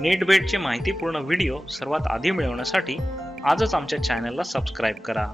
नेटबेटचे माहितीपूर्ण व्हिडिओ सर्वात आधी मिळवण्यासाठी आजच आमच्या चॅनलला सबस्क्राईब करा.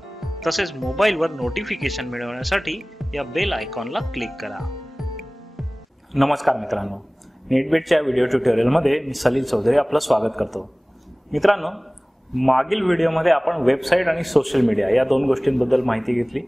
तसेच मोबाईलवर नोटिफिकेशन मिळवण्यासाठी या बेल आयकॉनला क्लिक करा. नमस्कार मित्रांनो. नेटबेटच्या व्हिडिओ ट्युटोरियलमध्ये मी सलील चौधरी आपलं स्वागत करतो. मित्रांनो मागील व्हिडिओमध्ये आपण वेबसाईट आणि सोशल मीडिया या दोन गोष्टींबद्दल माहिती घेतली.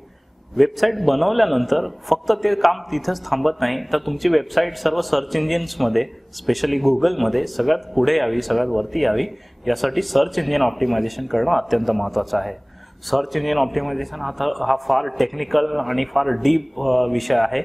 वेबसाईट बनवल्यानंतर फक्त ते काम तिथंच थांबत नाही. तर तुमची वेबसाईट सर्व सर्च इंजिन्समध्ये स्पेशली गुगलमध्ये सगळ्यात पुढे यावी सगळ्यात वरती यावी यासाठी सर्च इंजिन ऑप्टिमायझेशन करणं अत्यंत महत्त्वाचं आहे. सर्च इंजिन ऑप्टिमायझेशन हा हा फार टेक्निकल आणि फार डीप विषय आहे.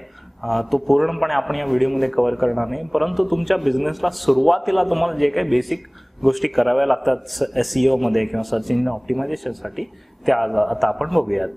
तो पूर्णपणे आपण या व्हिडिओमध्ये कव्हर करणार नाही. परंतु तुमच्या बिझनेसला सुरुवातीला तुम्हाला जे काही बेसिक गोष्टी कराव्या लागतात एसमध्ये किंवा सर्च इंजिन ऑप्टिमायझेशनसाठी त्या आज आता आपण बघूयात.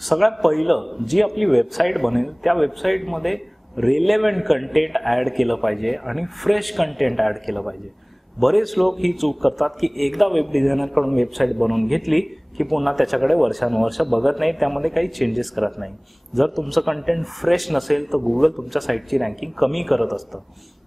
सगळ्यात पहिलं जी आपली वेबसाईट बनेल त्या वेबसाईटमध्ये रेलेवंट कंटेंट ॲड केलं पाहिजे आणि फ्रेश कंटेंट ॲड केलं पाहिजे. बरेच लोक ही चूक करतात की एकदा वेब डिझायनरकडून वेबसाईट बनवून घेतली की पुन्हा त्याच्याकडे वर्षानुवर्ष बघत नाही त्यामध्ये काही चेंजेस करत नाही. जर तुमचं कंटेंट फ्रेश नसेल तर गुगल तुमच्या साईटची रँकिंग कमी करत असतं.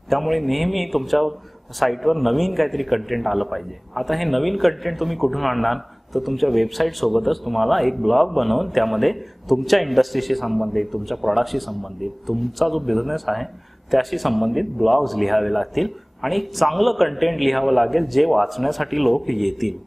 त्यामुळे नेहमी तुमच्या साईटवर नवीन काहीतरी कंटेंट आलं पाहिजे. आता हे नवीन कंटेंट तुम्ही कुठून आणणार? तर तुमच्या वेबसाईट सोबतच तुम्हाला एक ब्लॉग बनवून त्यामध्ये तुमच्या इंडस्ट्रीशी संबंधित तुमच्या प्रॉडक्टशी संबंधित तुमचा जो बिझनेस आहे त्याशी संबंधित ब्लॉग्स लिहावे लागतील आणि चांगलं कंटेंट लिहावं लागेल जे वाचण्यासाठी लोक येतील.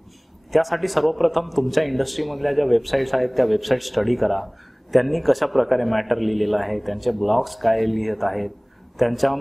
त्यासाठी सर्वप्रथम तुमच्या इंडस्ट्रीमधल्या ज्या वेबसाईट्स आहेत त्या वेबसाईट स्टडी करा. त्यांनी कशा प्रकारे मॅटर लिहिलेलं आहे त्यांचे ब्लॉग्स काय लिहित आहेत त्यांच्या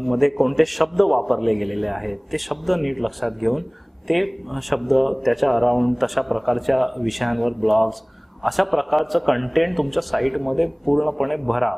मध्ये कोणते शब्द वापरले गेलेले आहेत ते शब्द नीट लक्षात घेऊन ते शब्द त्याच्या अराउंड तशा प्रकारच्या विषयांवर ब्लॉग्स अशा प्रकारचं कंटेंट तुमच्या साईटमध्ये पूर्णपणे भरा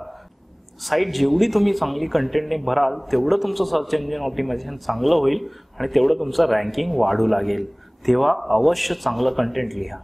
साईट जेवढी तुम्ही चांगली कंटेंटने भराल तेवढं तुमचं सर्च इंजिन ऑप्टिमायझेशन चांगलं होईल आणि तेवढं तुमचं रँकिंग वाढू लागेल. तेव्हा अवश्य चांगलं कंटेंट लिहा.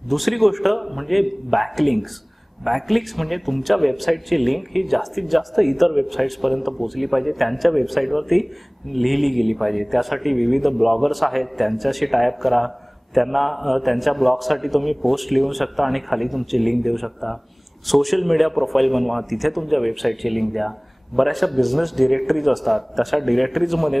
दुसरी गोष्ट म्हणजे बॅकलिंक्स बॅकलिक्स म्हणजे तुमच्या वेबसाईटची लिंक ही जास्तीत जास्त इतर वेबसाईट्सपर्यंत पोहोचली पाहिजे. त्यांच्या वेबसाईटवरती लिहिली गेली पाहिजे. त्यासाठी विविध ब्लॉगर्स आहेत. त्यांच्याशी टायअप करा. त्यांना त्यांच्या ब्लॉगसाठी तुम्ही पोस्ट लिहू शकता आणि खाली तुमची लिंक देऊ शकता. सोशल मीडिया प्रोफाईल बनवा. तिथे तुमच्या वेबसाईटची लिंक द्या. बऱ्याचशा बिझनेस डिरेक्टरीज असतात. तशा डिरेक्टरीजमध्ये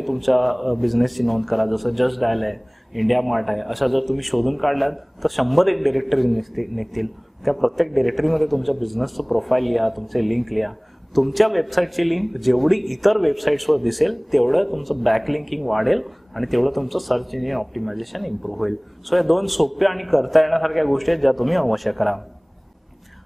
तुमच्या बिझनेसची नोंद करा. जसं जस्ट डायल आहे. इंडिया मार्ट आहे. अशा जर तुम्ही शोधून काढल्यात तर शंभर एक डिरेक्टरी निघतील. त्या प्रत्येक डिरेक्टरीमध्ये तुमच्या बिझनेसचं प्रोफाईल लिहा तुमचे लिंक लिहा. तुमच्या वेबसाईटची लिंक जेवढी इतर वेबसाईट्सवर दिसेल तेवढं तुमचं बॅक लिंकिंग वाढेल आणि तेवढं तुमचं सर्च इंजिन ऑप्टिमायझेशन इम्प्रूव्ह होईल. सो या दोन सोप्या आणि करता येण्यासारख्या गोष्टी आहेत ज्या तुम्ही अवश्य करा.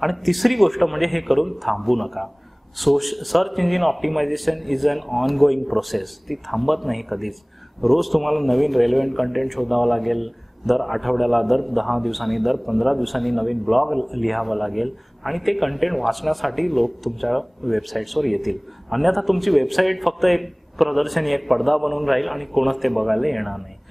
आणि तिसरी गोष्ट म्हणजे हे करून थांबू नका. So search engine optimization is an ongoing process ती थांबत नाही कधीच. रोज तुम्हाला नवीन रेलिव्हंट कंटेंट शोधावं लागेल. दर आठवड्याला दर दहा दिवसांनी दर पंधरा दिवसांनी नवीन ब्लॉग लिहावं लागेल. आणि ते कंटेंट वाचण्यासाठी लोक तुमच्या वेबसाईट्सवर येतील. अन्यथा तुमची वेबसाईट फक्त एक प्रदर्शनी एक पडदा बनवून राहील आणि कोणच ते बघायला येणार नाही.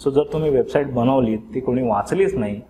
सो जर तुम्ही वेबसाईट बनवली ती कोणी वाचलीच नाही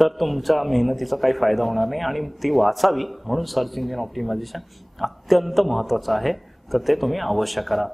तर तुमच्या मेहनतीचा काही फायदा होणार नाही आणि ती वाचावी म्हणून सर्च इंजिन ऑप्टिमायझेशन अत्यंत महत्त्वाचं आहे. तर ते तुम्ही अवश्य करा.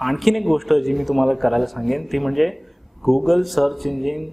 आणखीन एक गोष्ट जी मी तुम्हाला करायला सांगेन ती म्हणजे Google search engine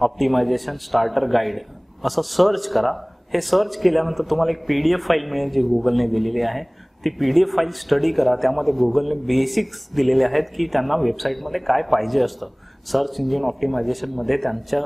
optimization starter guide असं सर्च करा. हे सर्च केल्यानंतर तुम्हाला एक पी डी एफ फाईल मिळेल जी गुगलने दिलेली आहे. ती P D F file study करा. त्यामध्ये गुगलने बेसिक्स दिलेले आहेत की त्यांना वेबसाईटमध्ये काय पाहिजे असतं. सर्च इंजिन ऑप्टिमायझेशनमध्ये त्यांच्या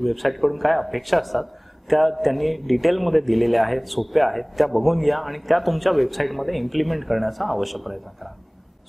वेबसाईटकडून काय अपेक्षा असतात त्या त्यांनी डिटेलमध्ये दिलेल्या आहेत सोप्या आहेत त्या बघून घ्या आणि त्या तुमच्या वेबसाईटमध्ये इम्प्लिमेंट करण्याचा आवश्यक प्रयत्न करा.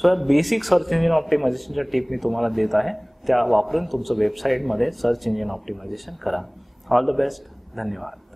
सो या बेसिक सर्च इंजिन ऑप्टिमायझेशनच्या टिप मी तुम्हाला देत आहे. त्या वापरून तुमचं वेबसाईटमध्ये सर्च इंजिन ऑप्टिमायझेशन करा. ऑल द बेस्ट धन्यवाद.